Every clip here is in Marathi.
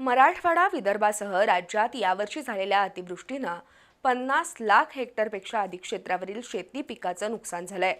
मराठवाडा विदर्भासह राज्यात यावर्षी झालेल्या अतिवृष्टीनं पन्नास लाख हेक्टरपेक्षा अधिक क्षेत्रावरील शेती पिकाचं नुकसान झालंय.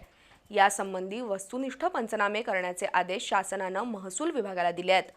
यासंबंधी वस्तुनिष्ठ पंचनामे करण्याचे आदेश शासनानं महसूल विभागाला दिले आहेत.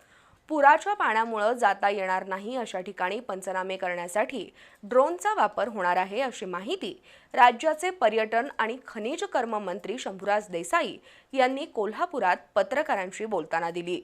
पुराच्या पाण्यामुळं जाता येणार नाही अशा ठिकाणी पंचनामे करण्यासाठी ड्रोनचा वापर होणार आहे अशी माहिती राज्याचे पर्यटन आणि खनिज कर्म मंत्री शंभूराज देसाई यांनी कोल्हापुरात पत्रकारांशी बोलताना दिली.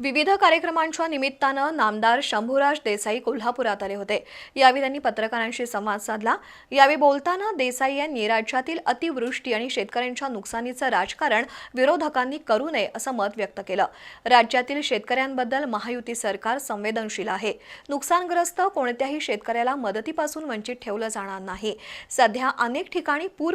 विविध कार्यक्रमांच्या निमित्तानं नामदार शंभूराज देसाई कोल्हापुरात आले होते. यावेळी त्यांनी पत्रकारांशी संवाद साधला. यावेळी बोलताना देसाई यांनी राज्यातील अतिवृष्टी आणि शेतकऱ्यांच्या नुकसानीचं राजकारण विरोधकांनी करू नये असं मत व्यक्त केलं. राज्यातील शेतकऱ्यांबद्दल महायुती सरकार संवेदनशील आहे. नुकसानग्रस्त कोणत्याही शेतकऱ्याला मदतीपासून वंचित ठेवलं जाणार नाही. सध्या अनेक ठिकाणी पूर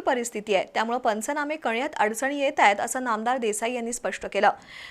परिस्थिती आहे. त्यामुळे पंचनामे करण्यात अडचणी येत आहेत असं नामदार देसाई यांनी स्पष्ट केलं.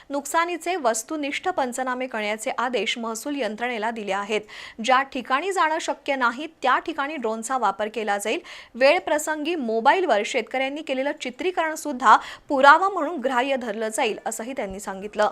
नुकसानीचे वस्तुनिष्ठ पंचनामे करण्याचे आदेश महसूल यंत्रणेला दिले आहेत. ज्या ठिकाणी जाणं शक्य नाही त्या ठिकाणी ड्रोनचा वापर केला जाईल. वेळ प्रसंगी मोबाईलवर शेतकऱ्यांनी केलेलं चित्रीकरण सुद्धा पुरावा म्हणून ग्राह्य धरलं जाईल असंही त्यांनी सांगितलं.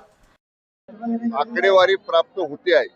आकडेवारी प्राप्त होते आहे.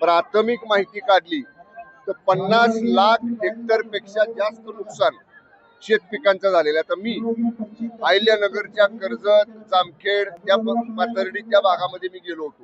प्राथमिक माहिती काढली तर पन्नास लाख हेक्टरपेक्षा जास्त नुकसान शेत पिकांचा झालेलं आहे. आता मी अहिल्यानगरच्या कर्जत जामखेड त्या पातर्डी त्या भागामध्ये मी गेलो होतो.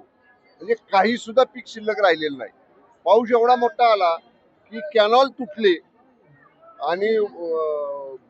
म्हणजे काही सुद्धा पीक शिल्लक राहिलेलं नाही. पाऊस एवढा मोठा आला की कॅनॉल तुटले आणि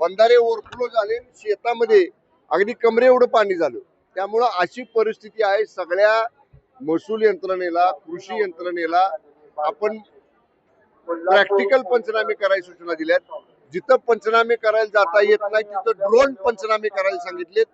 बंधारे ओव्हरफ्लो झाले शेतामध्ये अगदी कमरे एवढं पाणी झालं. त्यामुळं अशी परिस्थिती आहे सगळ्या महसूल यंत्रणेला कृषी यंत्रणेला आपण प्रॅक्टिकल पंचनामे करायची सूचना दिल्यात. जिथं पंचनामे करायला जाता येत नाही तिथं ड्रोन पंचनामे करायला सांगितलेत.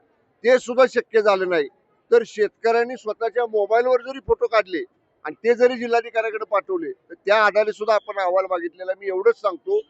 ते सुद्धा शक्य झालं नाही. तर शेतकऱ्यांनी स्वतःच्या मोबाईलवर जरी फोटो काढले आणि ते जरी जिल्हाधिकाऱ्याकडे पाठवले तर त्या आधारे सुद्धा आपण अहवाल मागितलेला. मी एवढंच सांगतो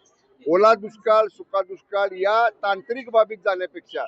ओला दुष्काळ सुका दुष्काळ या तांत्रिक बाबीत जाण्यापेक्षा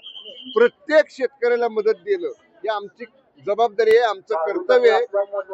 प्रत्येक शेतकऱ्याला मदत देणं ही आमची जबाबदारी आहे आमचं कर्तव्य आहे.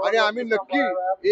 आणि आम्ही नक्की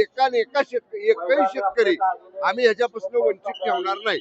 एका एका शेतकरी एकही शेतकरी आम्ही ह्याच्यापासून वंचित ठेवणार नाही.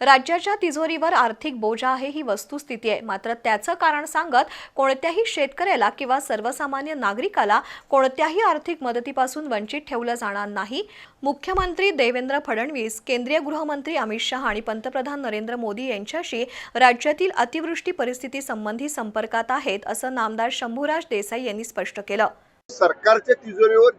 राज्याच्या तिजोरीवर आर्थिक बोजा आहे ही वस्तुस्थिती आहे. मात्र त्याचं कारण सांगत कोणत्याही शेतकऱ्याला किंवा सर्वसामान्य नागरिकाला कोणत्याही आर्थिक मदतीपासून वंचित ठेवलं जाणार नाही. मुख्यमंत्री देवेंद्र फडणवीस केंद्रीय गृहमंत्री अमित शहा आणि पंतप्रधान नरेंद्र मोदी यांच्याशी राज्यातील अतिवृष्टी परिस्थिती संबंधी संपर्कात आहेत असं नामदार शंभूराज देसाई यांनी स्पष्ट केलं. सरकारच्या तिजोरीवर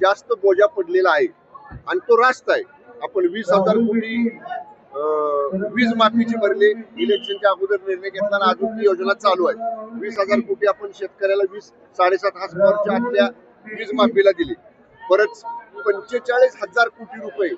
जास्त बोजा पडलेला आहे आणि तो रास्त आहे. आपण वीस हजार कोटी वीज माफीची भरली इलेक्शनच्या अगोदर निर्णय घेतला आणि अजून ती योजना चालू आहे. वीस हजार कोटी आपण शेतकऱ्याला वीस साडेसात हजारच्या आतल्या वीज माफीला दिली. परत पंचेचाळीस हजार कोटी रुपये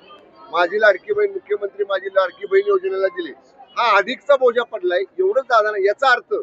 माझी लाडकी बहीण मुख्यमंत्री माझी लाडकी बहीण योजनेला दिली. हा अधिकचा बोजा पडलाय. एवढंच दादा नाही याचा अर्थ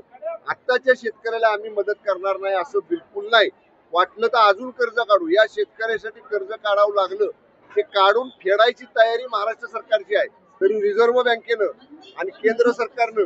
आत्ताच्या शेतकऱ्याला आम्ही मदत करणार नाही असं बिलकुल नाही. वाटलं तर अजून कर्ज काढू. या शेतकऱ्यासाठी कर्ज काढावं लागलं. ते काढून फेडायची तयारी महाराष्ट्र सरकारची आहे. तरी रिझर्व्ह बँकेनं आणि केंद्र सरकारनं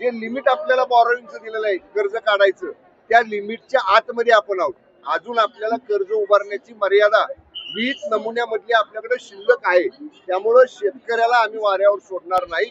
जे लिमिट आपल्याला बॉरोइंगचं दिलेलं आहे कर्ज काढायचं त्या लिमिटच्या आतमध्ये आपण आहोत. अजून आपल्याला कर्ज उभारण्याची मर्यादा वीज नमुन्यामधली आपल्याकडे शिल्लक आहे. त्यामुळं शेतकऱ्याला आम्ही वाऱ्यावर सोडणार नाही.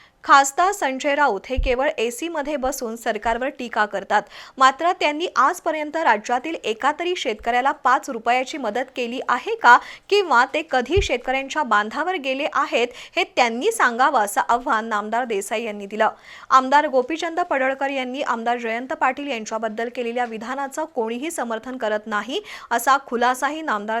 खासदार संजय राऊत हे केवळ एसीमध्ये बसून सरकारवर टीका करतात. मात्र त्यांनी आजपर्यंत राज्यातील एका तरी शेतकऱ्याला पाच रुपयाची मदत केली आहे का? किंवा ते कधी शेतकऱ्यांच्या बांधावर गेले आहेत? हे त्यांनी सांगावं असं आव्हान नामदार देसाई यांनी दिलं. आमदार गोपीचंद पडळकर यांनी आमदार जयंत पाटील यांच्याबद्दल केलेल्या विधानाचं कोणीही समर्थन करत नाही असा खुलासाही नामदार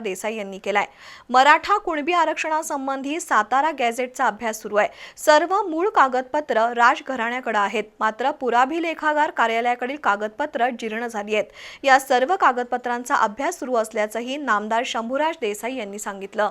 देसाई यांनी केलाय. मराठा कुणबी आरक्षणासंबंधी सातारा गॅझेटचा अभ्यास सुरू आहे. सर्व मूळ कागदपत्र राजघराण्याकडे आहेत. मात्र पुराभिलेखागार कार्यालयाकडील कागदपत्र जीर्ण झाली आहेत. या सर्व कागदपत्रांचा अभ्यास सुरू असल्याचंही नामदार शंभूराज देसाई यांनी सांगितलं.